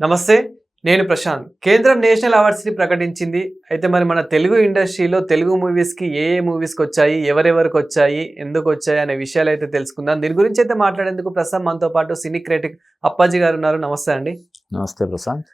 నమస్తే నేను ప్రశాంత్. కేంద్రం నేషనల్ అవార్డ్స్ని ప్రకటించింది. అయితే మరి మన తెలుగు ఇండస్ట్రీలో తెలుగు మూవీస్కి ఏ ఏ మూవీస్కి వచ్చాయి ఎవరెవరికి వచ్చాయి ఎందుకు వచ్చాయి అనే విషయాలు అయితే తెలుసుకుందాం. దీని గురించి అయితే మాట్లాడేందుకు ప్రస్తుతం మనతో పాటు సినీ క్రిటిక్ అప్పాజీ గారు ఉన్నారు. నమస్తే అండి. నమస్తే ప్రశాంత్.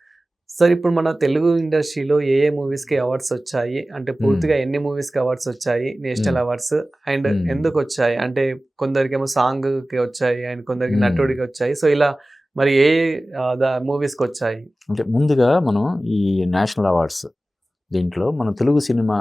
సార్ ఇప్పుడు మన తెలుగు ఇండస్ట్రీలో ఏ ఏ మూవీస్కి అవార్డ్స్ వచ్చాయి? అంటే పూర్తిగా ఎన్ని మూవీస్కి అవార్డ్స్ వచ్చాయి? నేషనల్. అవార్డ్స్. అండ్. ఎందుకు వచ్చాయి? అంటే కొందరికేమో సాంగ్కి వచ్చాయి అండ్ కొందరికి. నటుడికి వచ్చాయి. సో ఇలా మరి ఏ మూవీస్కి వచ్చాయి అంటే ముందుగా మనం ఈ నేషనల్ అవార్డ్స్ దీంట్లో మన తెలుగు సినిమా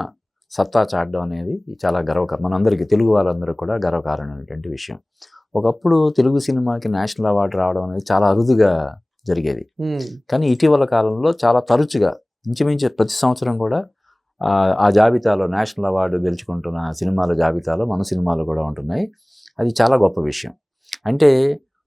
సత్తా చాటడం అనేది చాలా గర్వకారం మనందరికీ తెలుగు వాళ్ళందరూ కూడా గర్వకారణమైనటువంటి విషయం. ఒకప్పుడు తెలుగు సినిమాకి నేషనల్ అవార్డు రావడం అనేది చాలా అరుదుగా జరిగేది. కానీ ఇటీవల కాలంలో చాలా తరచుగా ఇంచుమించు ప్రతి సంవత్సరం కూడా ఆ జాబితాలో నేషనల్ అవార్డు గెలుచుకుంటున్న సినిమాల జాబితాలో మన సినిమాలు కూడా ఉంటున్నాయి. అది చాలా గొప్ప విషయం. అంటే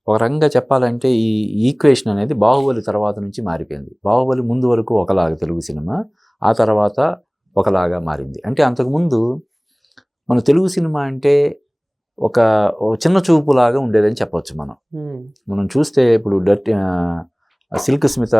ఒక రకంగా చెప్పాలంటే ఈ ఈక్వేషన్ అనేది బాహుబలి తర్వాత నుంచి మారిపోయింది. బాహుబలి ముందు వరకు ఒకలాగా తెలుగు సినిమా ఆ తర్వాత ఒకలాగా మారింది. అంటే అంతకుముందు మన తెలుగు సినిమా అంటే ఒక చిన్న చూపులాగా ఉండేదని చెప్పొచ్చు మనం. మనం చూస్తే ఇప్పుడు డట్ సిల్క్ స్మిత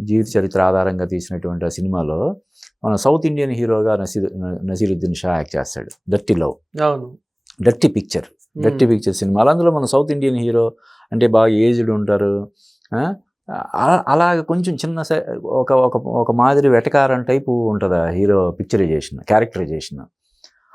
జీవిత చరిత్ర ఆధారంగా తీసినటువంటి ఆ సినిమాలో మన సౌత్ ఇండియన్ హీరోగా నసీర్ నసీరుద్దీన్ షా యాక్ట్ చేస్తాడు. Dirty love. అవును. Dirty picture. డర్టీ పిక్చర్ సినిమాలు అందులో మన సౌత్ ఇండియన్ హీరో అంటే బాగా ఏజ్డ్ ఉంటారు. అలాగ కొంచెం చిన్న ఒక ఒక ఒక మాదిరి వెటకారం టైపు ఉంటుంది ఆ హీరో పిక్చరైజేషన్ క్యారెక్టరైజేషన్.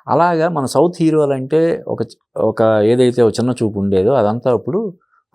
అలాగా మన సౌత్ హీరోలు అంటే ఒక ఒక ఏదైతే ఒక చిన్న చూపు ఉండేదో అదంతా ఇప్పుడు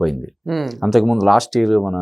పోయింది. అంతకుముందు లాస్ట్ ఇయర్ మన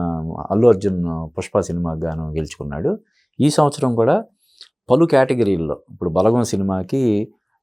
అల్లు అర్జున్ పుష్ప సినిమాకి గాను గెలుచుకున్నాడు. ఈ సంవత్సరం కూడా పలు కేటగిరీల్లో ఇప్పుడు బలగం సినిమాకి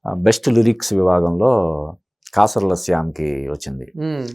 బెస్ట్ లిరిక్స్ విభాగంలో కాసర్ల శ్యామ్కి వచ్చింది.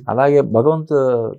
అలాగే భగవంత్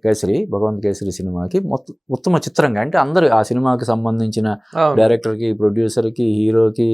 కేసరి భగవంత్ కేసరి సినిమాకి ఉత్తమ చిత్రంగా అంటే అందరూ ఆ సినిమాకి సంబంధించిన. డైరెక్టర్కి ప్రొడ్యూసర్కి హీరోకి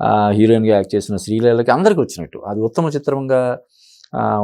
ఆ, హీరోయిన్గా యాక్ట్ చేసిన శ్రీలీలకి అందరికి వచ్చినట్టు అది ఉత్తమ చిత్రంగా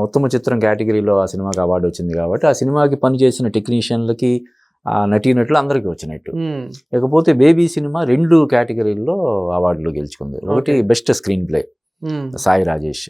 ఉత్తమ చిత్రం కేటగిరీలో ఆ సినిమాకి అవార్డు వచ్చింది కాబట్టి ఆ సినిమాకి పనిచేసిన టెక్నీషియన్లకి ఆ నటీనటులు అందరికీ వచ్చినట్టు. ఇకపోతే బేబీ సినిమా రెండు కేటగిరీల్లో అవార్డులు గెలుచుకుంది ఒకటి. Best screenplay. సాయి రాజేష్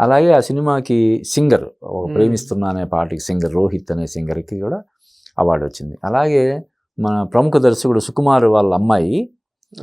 అలాగే ఆ సినిమాకి సింగర్ ఒక. ప్రేమిస్తున్నా అనే పాటకి సింగర్ రోహిత్ అనే సింగర్కి కూడా అవార్డు వచ్చింది అలాగే మన ప్రముఖ దర్శకుడు సుకుమార్ వాళ్ళ అమ్మాయి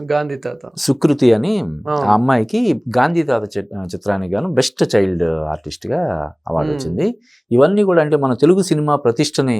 గాంధీ తాత సుకృతి అని ఆ. అమ్మాయికి గాంధీ తాత చిత్రానికి గాను బెస్ట్ చైల్డ్ ఆర్టిస్ట్గా అవార్డు. వచ్చింది ఇవన్నీ కూడా అంటే మన తెలుగు సినిమా ప్రతిష్టని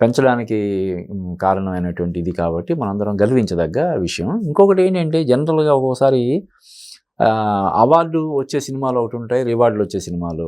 పెంచడానికి కారణమైనటువంటి ఇది కాబట్టి మనందరం గర్వించదగ్గ విషయం ఇంకొకటి ఏంటంటే జనరల్గా ఒక్కోసారి అవార్డు వచ్చే సినిమాలు ఒకటి ఉంటాయి రివార్డులు వచ్చే సినిమాలు.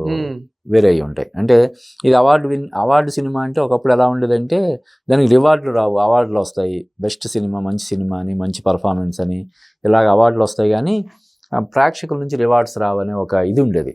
వేరే ఉంటాయి. అంటే ఇది అవార్డు విన్ అవార్డు సినిమా అంటే ఒకప్పుడు ఎలా ఉండేదంటే దానికి రివార్డులు రావు. అవార్డులు వస్తాయి. బెస్ట్ సినిమా మంచి సినిమా అని మంచి పర్ఫార్మెన్స్ అని ఇలాగ అవార్డులు వస్తాయి కానీ ప్రేక్షకుల నుంచి రివార్డ్స్ రావనే ఒక ఇది ఉండేది.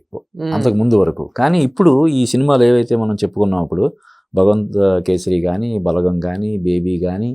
అంతకు ముందు వరకు. కానీ ఇప్పుడు ఈ సినిమాలు ఏవైతే మనం చెప్పుకున్నాం ఇప్పుడు భగవంత్ కేసరి కానీ బలగం కానీ బేబీ కానీ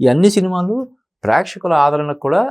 ఈ అన్ని సినిమాలు ప్రేక్షకుల ఆదరణకు కూడా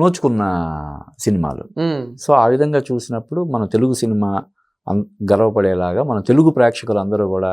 నోచుకున్న సినిమాలు. సో ఆ విధంగా చూసినప్పుడు మన తెలుగు సినిమా గర్వపడేలాగా మన తెలుగు ప్రేక్షకులు అందరూ కూడా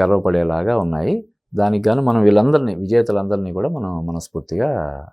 గర్వపడేలాగా ఉన్నాయి. దానికి గాను మనం వీళ్ళందరినీ విజేతలందరినీ కూడా మనం మనస్ఫూర్తిగా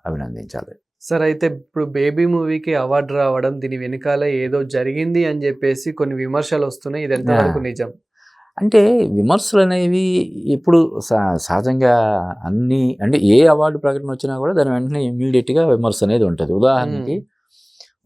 అభినందించాలి. సార్ అయితే ఇప్పుడు బేబీ మూవీకి అవార్డు రావడం దీని వెనకాల ఏదో జరిగింది అని చెప్పేసి కొన్ని విమర్శలు వస్తున్నాయి. ఇది ఎంతవరకు నిజం? అంటే విమర్శలు అనేవి ఇప్పుడు సహ- సహజంగా అన్ని అంటే ఏ అవార్డు ప్రకటన వచ్చినా కూడా దాని వెంటనే ఇమ్మీడియట్గా విమర్శ అనేది ఉంటుంది. ఉదాహరణకి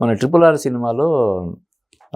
మన ట్రిపుల్ ఆర్ సినిమాలో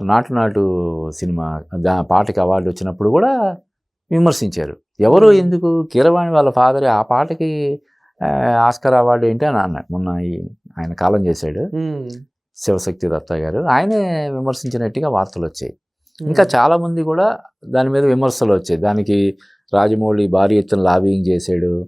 నాటు నాటు సినిమా దా పాటకి అవార్డు వచ్చినప్పుడు కూడా విమర్శించారు. ఎవరు. ఎందుకు కీరవాణి వాళ్ళ ఫాదర్ ఆ పాటకి ఆస్కర్ అవార్డు ఏంటి అని అన్నాడు. మొన్న ఆయన కాలం చేశాడు. శివశక్తి దత్త గారు. ఆయనే విమర్శించినట్టుగా వార్తలు వచ్చాయి. ఇంకా చాలా మంది కూడా దాని మీద విమర్శలు వచ్చాయి. దానికి రాజమౌళి భారీ ఎత్తున లాబింగ్ చేశాడు.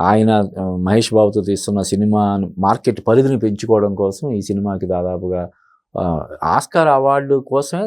ఆయన మహేష్ బాబుతో తీస్తున్న సినిమా మార్కెట్ పరిధిని పెంచుకోవడం కోసం ఈ సినిమాకి దాదాపుగా ఆస్కార్ అవార్డు కోసమే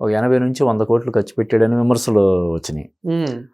ఒక ఎనభై నుంచి వంద కోట్లు ఖర్చు పెట్టాడని విమర్శలు వచ్చినాయి.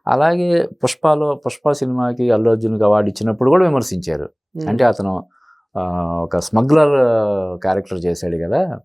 అలాగే పుష్పలో పుష్ప సినిమాకి అల్లు అర్జున్కి అవార్డు ఇచ్చినప్పుడు కూడా విమర్శించారు. అంటే అతను ఒక స్మగ్లర్ క్యారెక్టర్ చేశాడు కదా.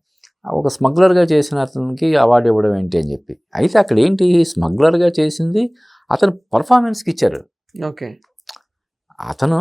ఒక స్మగ్లర్గా చేసిన అతనికి అవార్డు ఇవ్వడం ఏంటి అని చెప్పి. అయితే అక్కడ ఏంటి? స్మగ్లర్గా చేసింది అతను పర్ఫార్మెన్స్కి ఇచ్చారు ఓకే. అతను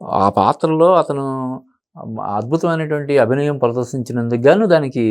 ఆ పాత్రలో అతను అద్భుతమైనటువంటి అభినయం ప్రదర్శించినందుకు గాను దానికి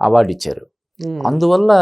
అవార్డు ఇచ్చారు. అందువల్ల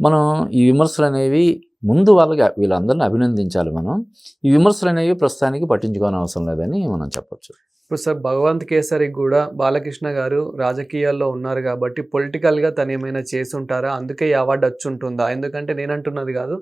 మనం ఈ విమర్శలు అనేవి ముందు వాళ్ళకి వీళ్ళందరినీ అభినందించాలి మనం. ఈ విమర్శలు అనేవి ప్రస్తుతానికి పట్టించుకోని అవసరం లేదని మనం చెప్పొచ్చు. ఇప్పుడు సార్ భగవంత్ కేసరి కూడా బాలకృష్ణ గారు రాజకీయాల్లో ఉన్నారు కాబట్టి పొలిటికల్గా తను ఏమైనా చేసి ఉంటారా అందుకే ఈ అవార్డు వచ్చి ఉంటుందా ఎందుకంటే నేను అంటున్నది కాదు.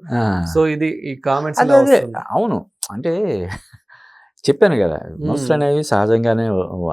సో ఇది ఈ కామెంట్స్ అవును. అంటే చెప్పాను కదా మ్మ్. అనేవి సహజంగానే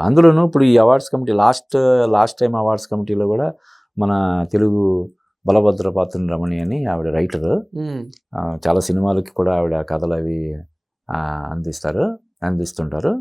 అందులోనూ ఇప్పుడు ఈ awards committee last last time awards కమిటీలో కూడా మన తెలుగు బలభద్ర పాత్ర రమణి అని ఆవిడ రైటర్ చాలా సినిమాలకి కూడా ఆవిడ కథలు అవి అందిస్తారు అందిస్తుంటారు.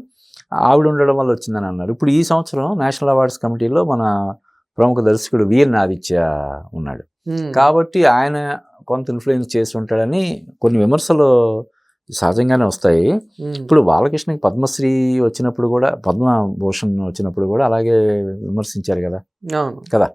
ఆవిడ ఉండడం వల్ల వచ్చిందని అన్నారు. ఇప్పుడు ఈ సంవత్సరం నేషనల్ అవార్డ్స్ కమిటీలో మన ప్రముఖ దర్శకుడు వీఎన్ ఆదిత్య ఉన్నాడు. కాబట్టి ఆయన కొంత ఇన్ఫ్లుయెన్స్ చేసి ఉంటాడని కొన్ని విమర్శలు సహజంగానే వస్తాయి. ఇప్పుడు బాలకృష్ణకి పద్మశ్రీ వచ్చినప్పుడు కూడా పద్మభూషణ్ వచ్చినప్పుడు కూడా అలాగే విమర్శించారు కదా. కదా.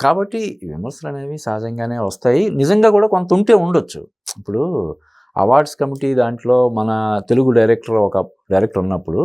కాబట్టి విమర్శలు అనేవి సహజంగానే వస్తాయి. నిజంగా కూడా కొంత ఉంటే ఉండొచ్చు. ఇప్పుడు అవార్డ్స్ కమిటీ దాంట్లో మన తెలుగు డైరెక్టర్ ఒక డైరెక్టర్ ఉన్నప్పుడు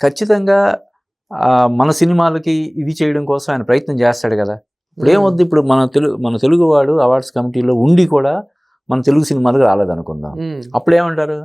ఖచ్చితంగా మన సినిమాలకి ఇది చేయడం కోసం ఆయన ప్రయత్నం చేస్తాడు కదా ఇప్పుడు ఏమొద్దు ఇప్పుడు మన తెలుగు మన తెలుగు వాడు అవార్డ్స్ కమిటీలో ఉండి కూడా మన తెలుగు సినిమాలకు రాలేదనుకుందాం. అప్పుడు ఏమంటారు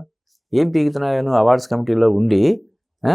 ఏం పీకుతున్నాయను అవార్డ్స్ కమిటీలో ఉండి ఆ?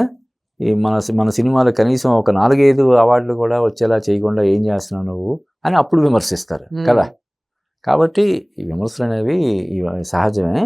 ఈ మన మన సినిమాలు కనీసం ఒక నాలుగైదు అవార్డులు కూడా వచ్చేలా చేయకుండా ఏం చేస్తున్నావు నువ్వు అని అప్పుడు విమర్శిస్తారు. కదా కాబట్టి ఈ విమర్శలు అనేవి సహజమే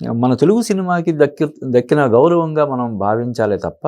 మన తెలుగు సినిమాకి దక్కి దక్కిన గౌరవంగా మనం భావించాలే తప్ప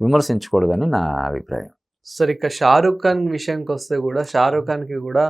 విమర్శించకూడదని నా అభిప్రాయం సరే ఇక షారూఖ్ ఖాన్ విషయానికి వస్తే కూడా షారూఖ్ ఖాన్కి కూడా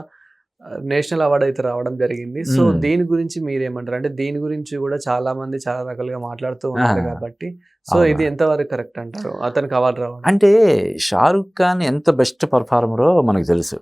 నేషనల్ అవార్డ్ అయితే రావడం జరిగింది సో. దీని గురించి మీరేమంటారు అంటే దీని గురించి కూడా చాలా మంది చాలా రకాలుగా మాట్లాడుతూ ఉన్నారు. కాబట్టి సో. ఇది ఎంతవరకు కరెక్ట్ అంటారు అతనికి అవార్డు రావడం అంటే షారుఖ్ ఖాన్ ఎంత బెస్ట్ పర్ఫార్మరో మనకు తెలుసు.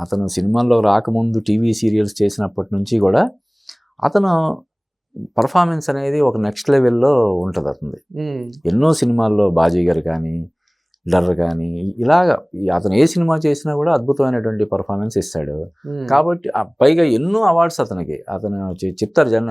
అతను సినిమాల్లో రాకముందు టీవీ సీరియల్స్ చేసినప్పటి నుంచి కూడా అతను పర్ఫార్మెన్స్ అనేది ఒక నెక్స్ట్ లెవెల్లో ఉంటుంది అతనిది. ఎన్నో సినిమాల్లో బాజీగర్ కానీ డర్ కానీ ఇలాగ అతను ఏ సినిమా చేసినా కూడా అద్భుతమైనటువంటి పర్ఫార్మెన్స్ ఇస్తాడు. కాబట్టి పైగా ఎన్నో అవార్డ్స్ అతనికి అతను చెప్తారు జన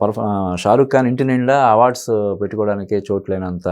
పర్ఫా షారుఖ్ ఖాన్ ఇంటి నిండా అవార్డ్స్ పెట్టుకోవడానికి చోట్లేనంత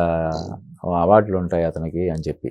అవార్డులు ఉంటాయి అతనికి అని చెప్పి.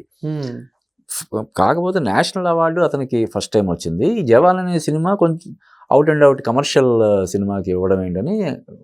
కాకపోతే నేషనల్ అవార్డు అతనికి ఫస్ట్ టైం వచ్చింది ఈ జవాన్ అనే సినిమా కొంచెం అవుట్ అండ్ అవుట్ కమర్షియల్ సినిమాకి ఇవ్వడం ఏంటని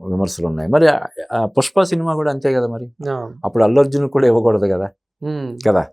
విమర్శలు ఉన్నాయి మరి పుష్ప సినిమా కూడా అంతే కదా మరి. అప్పుడు అల్లు అర్జున్ కూడా ఇవ్వకూడదు కదా. కదా?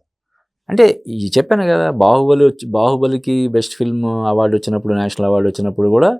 అంటే ఈ చెప్పాను కదా బాహుబలి వచ్చి బాహుబలికి బెస్ట్ ఫిల్మ్ అవార్డు వచ్చినప్పుడు నేషనల్ అవార్డు వచ్చినప్పుడు కూడా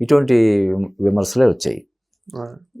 ఇటువంటి విమర్శలే వచ్చాయి.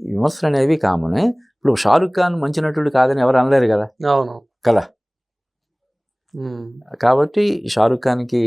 విమర్శలు అనేవి కామనే. ఇప్పుడు షారుఖ్ ఖాన్ మంచి నటుడు కాదని ఎవరు అనలేరు కదా? అవును. కదా. కాబట్టి షారుఖ్ ఖాన్కి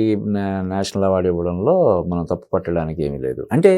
నేషనల్ అవార్డు ఇవ్వడంలో మనం తప్పు పట్టడానికి ఏమీ లేదు. అంటే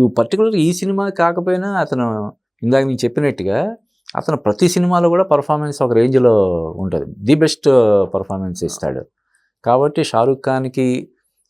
ఈ పర్టికులర్ ఈ సినిమా కాకపోయినా అతను ఇందాక నేను చెప్పినట్టుగా అతను ప్రతి సినిమాలో కూడా పర్ఫార్మెన్స్ ఒక రేంజ్లో ఉంటుంది. ది బెస్ట్ పర్ఫార్మెన్స్ ఇస్తాడు. కాబట్టి షారుఖ్ ఖాన్కి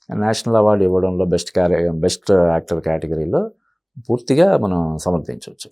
నేషనల్ అవార్డు ఇవ్వడంలో బెస్ట్ క్యారె బెస్ట్ యాక్టర్ కేటగిరీలో పూర్తిగా మనం సమర్థించవచ్చు.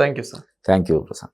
Thank you sir. Thank you Prashant.